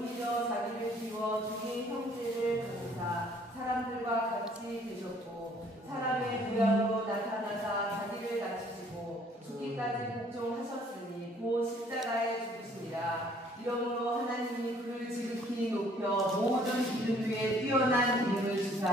오히려 자기를 비워 죽인 형제를 부르사 사람들과 같이 되셨고 사람의 모양으로 나타나사 자기를 낮추시고 죽기까지 복종하셨으니 곧 십자가에 죽으시니라. 이러므로 하나님이 그를 지극히 높여 모든 이름 위에 뛰어난 이름을 주사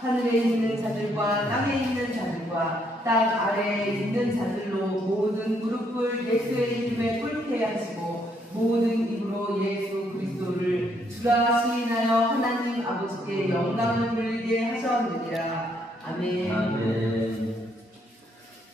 하늘에 있는 자들과 땅에 있는 자들과 땅 아래에 있는 자들로 모든 무릎을 예수의 이름에 꿇게 하시고 모든 입으로 예수 그리스도를 주라 시인하여 하나님 아버지께 영광을 돌리게 하셨느니라 아멘. 아멘.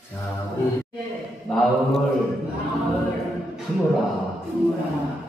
자, 우리 네. 마음을 마음을 품으라. 품으라.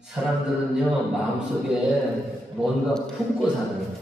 사람들은요, 마음속에 뭔가 품고 살아요.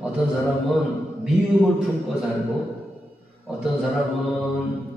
어떤 사람은 미움을 품고 살고, 어떤 사람은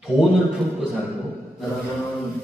돈을 품고 살고, 사람은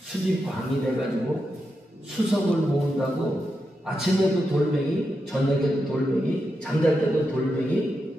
수집광이 돼가지고 수석을 모은다고 아침에도 돌멩이, 저녁에도 돌멩이, 잠잘 때도 돌멩이,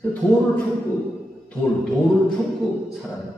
그 돌을 품고, 돌, 돌을 품고 살아요.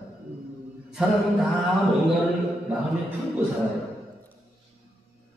사람은 다 뭔가를 마음에 품고 살아요.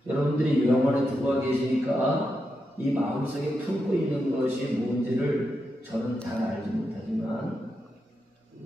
여러분들이 영원에 들어와 계시니까 이 마음속에 품고 있는 것이 뭔지를 저는 잘 알지 못하지만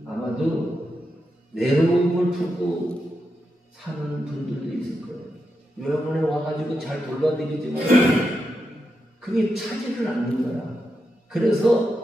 아마도 외로움을 품고 사는 분들도 있을 거예요. 영원에 와가지고 잘 돌봐드리지만 그게 차지를 않는 거야. 그래서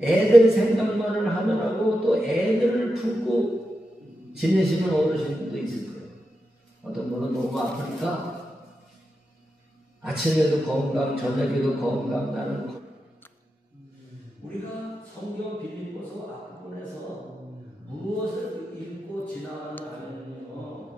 애들 생각만을 하느라고 또 애들을 품고 지내시는 어르신들도 있을 거예요. 어떤 분은 너무 아프니까 아침에도 건강, 저녁에도 건강, 나는 건- 우리가 성경 빌리고서 앞부분에서 무엇을 읽고 지나가는가 하면요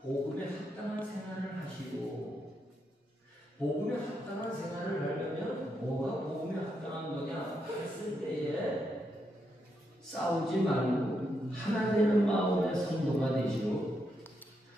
복음에 합당한 생활을 하시고 복음에 합당한 생활을 하려면 뭐가 복음에 합당한 거냐 했을 때에 싸우지 말고 하나 되는 마음의 성도가 되시고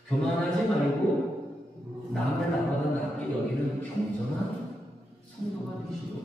교만하지 말고 남의 나보다 낫게 여기는 겸손한 성도가 되시고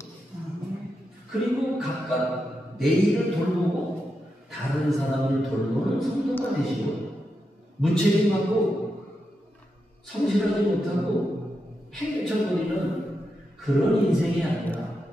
그리고 각각 내 일을 돌보고 다른 사람을 돌보는 성도가 되시고 무책임하고 성실하지 못하고 팽개쳐버리는 그런 인생이 아니라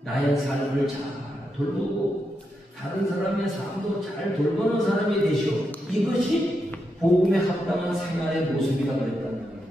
나의 삶을 잘 돌보고 다른 사람의 삶도 잘 돌보는 사람이 되시오. 이것이 복음에 합당한 생활의 모습이라 그랬다는 거예요.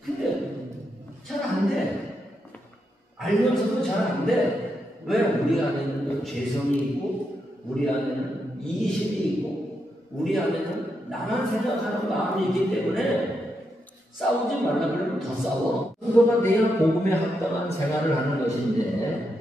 근데 잘 안 돼. 알면서도 잘 안 돼. 왜? 우리 안에는 죄성이 있고, 우리 안에는 이기심이 있고, 우리 안에는 나만 생각하는 마음이 있기 때문에 싸우지 말라 그러면 더 싸워. 그거가 내가 복음에 합당한 생활을 하는 것인데,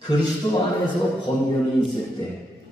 그리스도 안에서 권면이 있을 때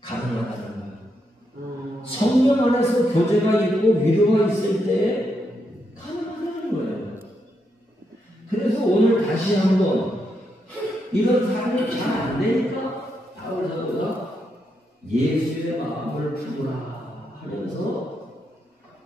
가능하다는 거예요. 성령 안에서 교제가 있고 위로가 있을 때 가능하다는 거예요. 그래서 오늘 다시 한번 이런 삶이 잘 안 되니까 바울 사도가 예수의 마음을 품으라 하면서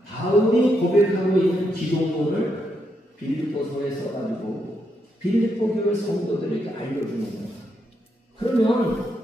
바울이 고백하고 있는 기독론을 빌립보서에 써가지고 빌립보 교회 성도들에게 알려주는 거야. 그러면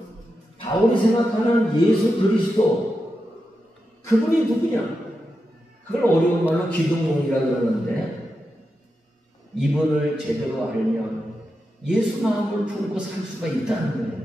바울이 생각하는 예수 그리스도 그분이 누구냐? 그걸 어려운 말로 기독론이라 그러는데 이분을 제대로 알면 예수 마음을 품고 살 수가 있다는 거예요.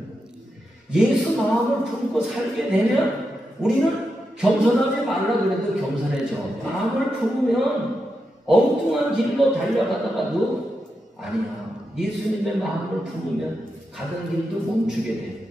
예수 마음을 품고 살게 되면 우리는 겸손하지 말라 그래도 겸손해져. 마음을 품으면 엉뚱한 길로 달려가다가도 아니야. 예수님의 마음을 품으면 가던 길도 멈추게 돼.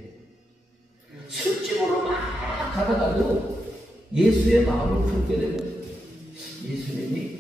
술집으로 막 가다가도 예수의 마음을 품게 되고 예수님이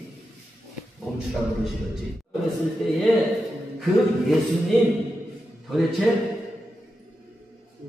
멈추라 그러시겠지. 그랬을 때에 그 예수님 도대체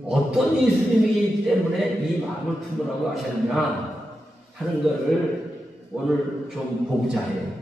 어떤 예수님이기 때문에 이 마음을 품으라고 하셨냐 하는 것을 오늘 좀 보고자 해요.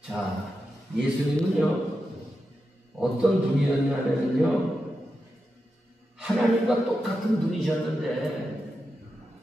자, 예수님은요, 어떤 분이었냐면요, 하나님과 똑같은 분이셨는데,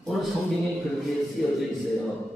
오늘 성경에 그렇게 쓰여져 있어요.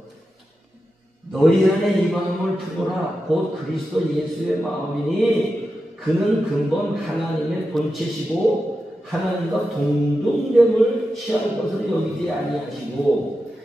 너희 안에 이 마음을 품어라. 곧 그리스도 예수의 마음이니 그는 근본 하나님의 본체시고 하나님과 동등됨을 취할 것을 여기지 아니하시고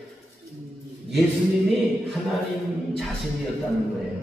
예수님이 하나님 자신이었다는 거예요.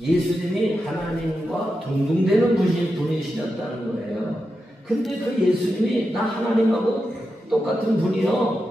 예수님이 하나님과 동등되는 분이, 분이시였다는 거예요. 근데 그 예수님이 나 하나님하고 똑같은 분이요.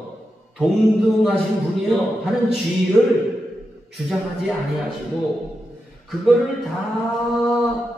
동등하신 분이요. 하는 지위를 주장하지 아니하시고 그거를 다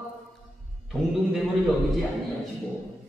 동등됨으로 여기지 아니하시고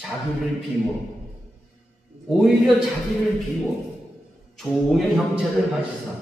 자기를 비워 오히려 자기를 비워 종의 형체를 가지사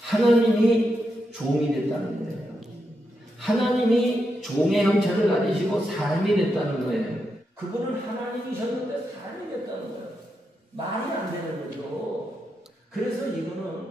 하나님이 종이 됐다는 거예요. 하나님이 종의 형체를 가지시고 사람이 됐다는 거예요. 그분은 하나님이셨는데 사람이 됐다는 거예요. 말이 안 되는 거죠. 그래서 이거는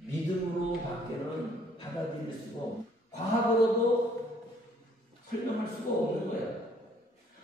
믿음으로 밖에는 받아들일 수가 과학으로도 설명할 수가 없는 거예요.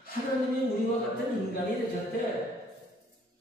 하나님이 우리와 같은 인간이 되셨대.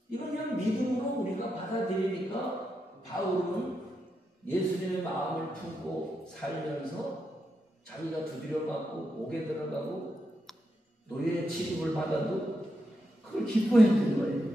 이건 그냥 믿음으로 우리가 받아들이니까 바울은 예수님의 마음을 품고 살면서 자기가 두드려 맞고 옥에 들어가고 노예 취급을 받아도 그걸 기뻐했던 거예요.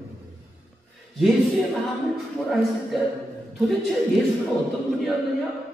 예수의 마음을 품으라 했을 때 도대체 예수는 어떤 분이었느냐?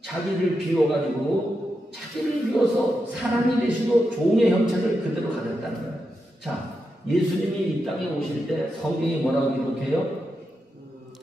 자기를 비워가지고 자기를 비워서 사람이 되시고 종의 형체를 그대로 가졌다는 거예요. 자, 예수님이 이 땅에 오실 때 성경이 뭐라고 기록해요?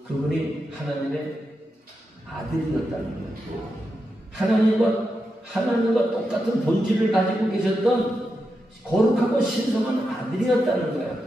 그분이 하나님의 아들이었다는 거예요. 하나님과 하나님과 똑같은 본질을 가지고 계셨던 거룩하고 신성한 아들이었다는 거예요.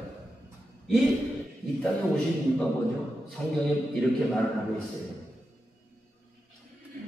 이, 이 땅에 오신 이유가 뭐죠? 성경에 이렇게 말을 하고 있어요.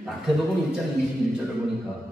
마태복음 1장 21절을 보니까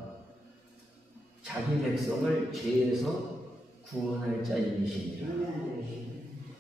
자기 백성을 죄에서 구원할 자이시니라.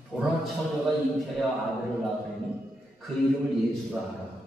보라 처녀가 잉태하여 아들을 낳으니 그 이름을 예수라 하라.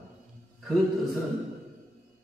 그 뜻은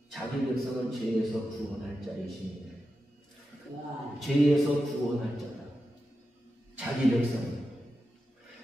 자기 백성을 죄에서 구원할 자이시니라. 죄에서 구원할 자다. 자기 백성.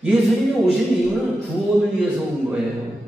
예수님이 오신 이유는 구원을 위해서 온 거예요.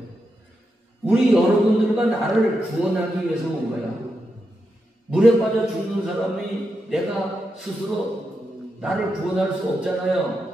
우리 여러분들과 나를 구원하기 위해서 온 거야. 물에 빠져 죽는 사람이 내가 스스로 나를 구원할 수 없잖아요.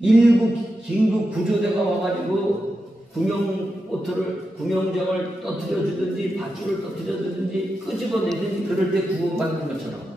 일부 긴급 구조대가 와가지고 구명보트를 구명정을 떠뜨려 주든지 밧줄을 떠뜨려 주든지 끄집어내든지 그럴 때 구원받는 것처럼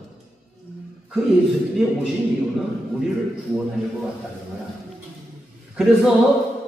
그 예수님이 오신 이유는 우리를 구원하려고 왔다는 거야. 그래서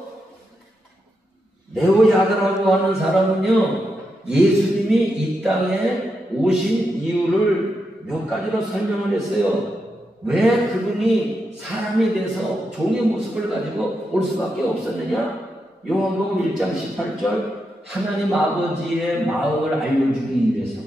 네오야다라고 하는 사람은요, 예수님이 이 땅에 오신 이유를 몇 가지로 설명을 했어요. 왜 그분이 사람이 돼서 종의 모습을 가지고 올 수밖에 없었느냐? 요한복음 1장 18절 하나님 아버지의 마음을 알려주기 위해서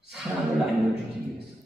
사랑을 알려주기 위해서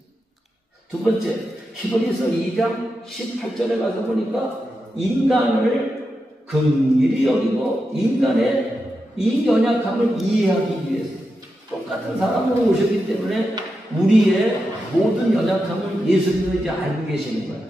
두 번째 히브리서 2장 18절에 가서 보니까 인간을 긍휼히 여기고 인간의 이 연약함을 이해하기 위해서 똑같은 사람으로 오셨기 때문에 우리의 모든 연약함을 예수님은 이제 알고 계시는 거야.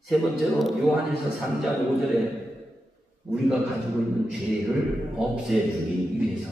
세 번째로 요한일서 3장 5절에 우리가 가지고 있는 죄를 없애주기 위해서.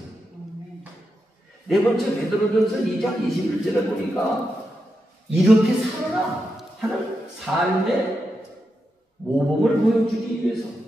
네 번째 베드로전서 2장 21절에 보니까 이렇게 살아라 하는 삶의 모범을 보여주기 위해서.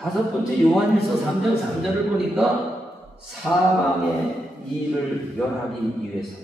다섯 번째 요한일서 3장 3절을 보니까 사망의 일을 멸하기 위해서.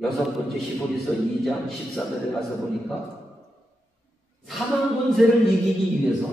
여섯 번째 히브리서 2장 14절에 가서 보니까 사망 권세를 이기기 위해서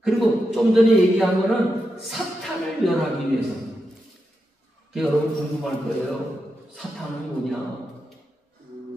그리고 좀 전에 얘기한 거는 사탄을 멸하기 위해서 여러분 궁금할 거예요. 사탄은 뭐냐?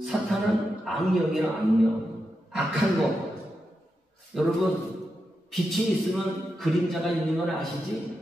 사탄은 악령이라 악령, 악한 거. 여러분 빛이 있으면 그림자가 있는 건 아시지?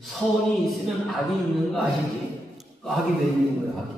선이 있으면 악이 있는 거 아시지? 악이 왜 있는 거야, 악이?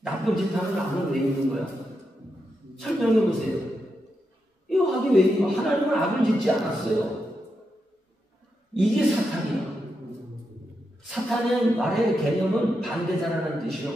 나쁜 짓 하는 악은 왜 있는 거야? 설명해 보세요. 이 악이 왜 있는 거야? 하나님은 악을 짓지 않았어요. 이게 사탄이야. 사탄의 말의 개념은 반대자라는 뜻이요.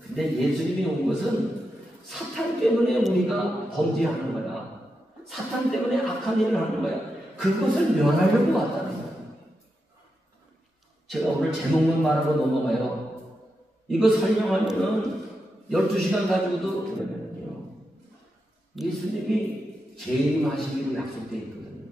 근데 예수님이 온 것은 사탄 때문에 우리가 범죄하는 거야. 사탄 때문에 악한 일을 하는 거야. 그것을 멸하려고 왔다는 거야. 제가 오늘 제목만 말하고 넘어가요. 이거 설명하면은 12시간 가지고도 되거든요. 예수님이 재림하시기로 약속되어 있거든요.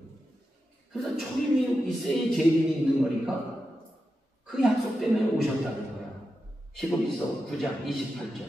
그래서 초림이 있어야 재림이 있는 거니까 그 약속 때문에 오셨다는 거야. 히브리서 9장 28절.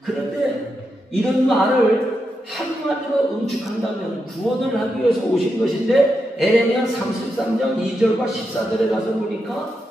그런데 이런 말을 한마디로 응축한다면 구원을 하기 위해서 오신 것인데 에레미야 33장 2절과 14절에 가서 보니까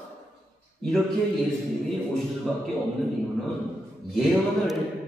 이렇게 예수님이 오실 수밖에 없는 이유는 예언을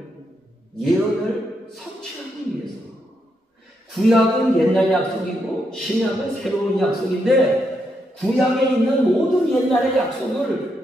예언을 성취하기 위해서 구약은 옛날 약속이고 신약은 새로운 약속인데 구약에 있는 모든 옛날의 약속을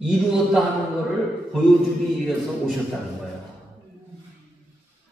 이루었다 하는 것을 보여주기 위해서 오셨다는 거예요.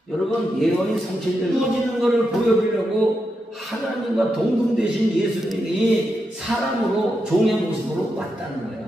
여러분 예언이 성취되어지는 것을 보여주려고 하나님과 동등 되신 예수님이 사람으로 종의 모습으로 왔다는 거야.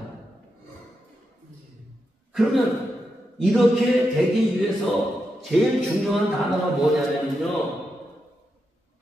그러면 이렇게 되기 위해서 제일 중요한 단어가 뭐냐면요.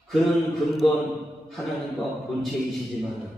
그는 근본 하나님과 본체이시지만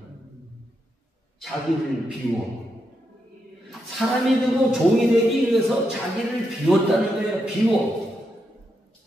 자기를 비워 사람이 되고 종이 되기 위해서 자기를 비웠다는 거예요. 비워.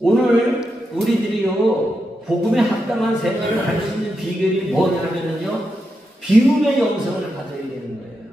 오늘 우리들이요 복음에 합당한 생활을 할 수 있는 비결이 뭐냐면요 비움의 영성을 가져야 되는 거예요.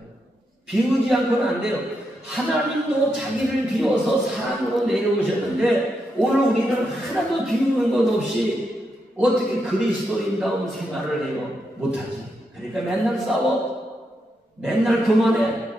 비우지 않고는 안 돼요. 하나님도 자기를 비워서 사람으로 내려오셨는데 오늘 우리는 하나도 비우는 것 없이 어떻게 그리스도인다운 생활을 해요? 못하지. 그러니까 맨날 싸워. 맨날 교만해.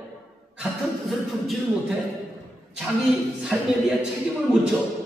같은 뜻을 품지를 못해. 자기 삶에 대해 책임을 못 져.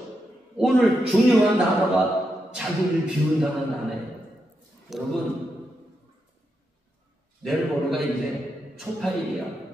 오늘 중요한 단어가 자기를 비운다는 단어예요. 여러분, 내일 모레가 이제 초파일이야.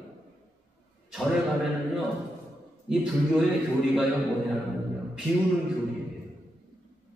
절에 가면은요, 이 불교의 교리가요, 뭐냐면요, 비우는 교리예요.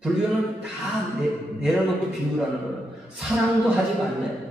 불교는 다 내, 내려놓고 비우라는 거예요. 사랑도 하지 말래.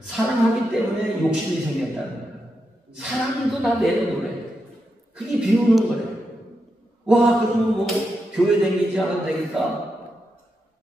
사랑하기 때문에 욕심이 생겼다는 거예요. 사랑도 다 내려놓으래. 그게 비우는 거래. 와, 그러면 뭐, 교회 다니지 않아도 되겠다.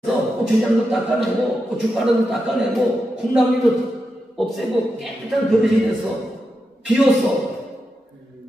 그래서 고추장도 닦아내고, 고춧가루도 닦아내고, 콩나물도 없애고, 깨끗한 그릇이 돼서, 비웠어.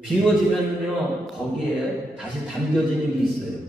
비워지면요, 거기에 다시 담겨지는 게 있어요.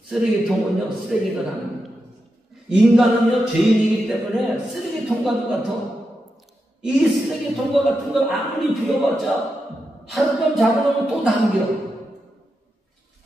쓰레기통은요, 쓰레기가 담깁니다. 인간은요, 죄인이기 때문에 쓰레기통과 같아. 이 쓰레기통과 같은 걸 아무리 비워봤자 하룻밤 자고 나면 또 담겨.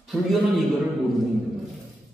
불교는 이거를 모르고 있는 거예요.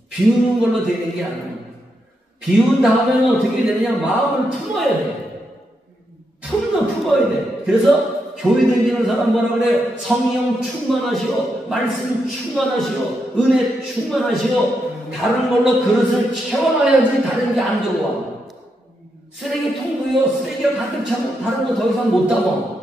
비우는 걸로 되는 게 아니에요. 비운 다음에는 어떻게 되느냐? 마음을 품어야 돼. 품도 품어야 돼. 그래서 교회 다니는 사람 뭐라 그래? 성령 충만하시오. 말씀 충만하시오. 은혜 충만하시오. 다른 걸로 그릇을 채워놔야지 다른 게 안 들어와. 쓰레기통도요, 쓰레기가 가득 차면 다른 거 더 이상 못 담아.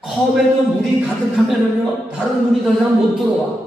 컵에도 물이 가득하면은요, 다른 물이 더 이상 못 들어와.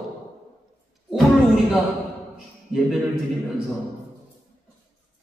오늘 우리가 예배를 드리면서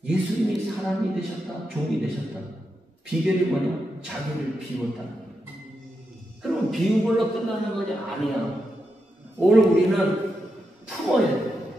예수님이 사람이 되셨다, 종이 되셨다. 비결이 뭐냐? 자기를 비웠다. 그럼 비운 걸로 끝나는 거냐? 아니야. 오늘 우리는 품어야 돼.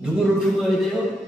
누구를 품어야 돼요?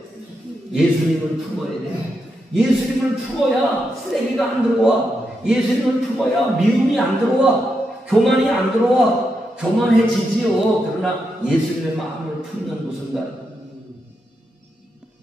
예수님을 품어야 돼. 예수님을 품어야 쓰레기가 안 들어와. 예수님을 품어야 미움이 안 들어와. 교만이 안 들어와. 교만해지지요. 그러나 예수님의 마음을 품는 그 순간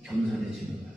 겸손해지는 거야.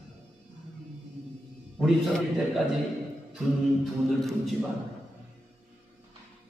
우리 입성일 때까지 분, 분을 품지만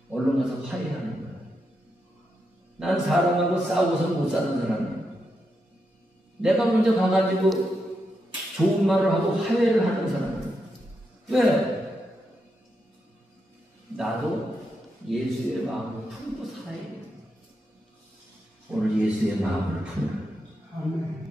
얼른 가서 화해하는 거야. 난 사람하고 싸우고서 못 사는 사람이야. 내가 먼저 가가지고 좋은 말을 하고 화해를 하는 사람이야. 왜? 나도 예수의 마음을 품고 살아야 돼. 오늘 예수의 마음을 품어.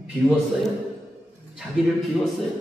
비웠어요? 자기를 비웠어요?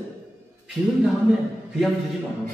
비운 다음에 그냥 두지 말아.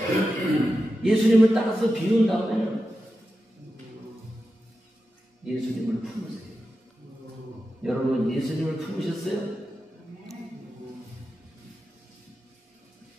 예수님을 따라서 비운 다음에는 예수님을 품으세요. 여러분, 예수님을 품으셨어요?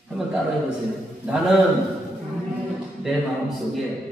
한번 따라해보세요. 나는 내 마음속에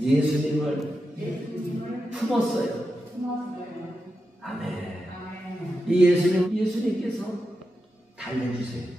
예수님을 품었어요. 아멘. 이 예수님, 예수님께서 달래주세요.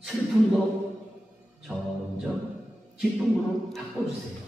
슬픔도 점점 기쁨으로 바꿔주세요.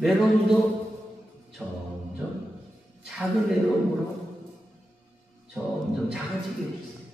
외로움도 점점 작은 외로움으로 점점 작아지게 해주세요.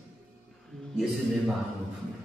예수님의 마음을 품어.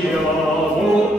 구원하시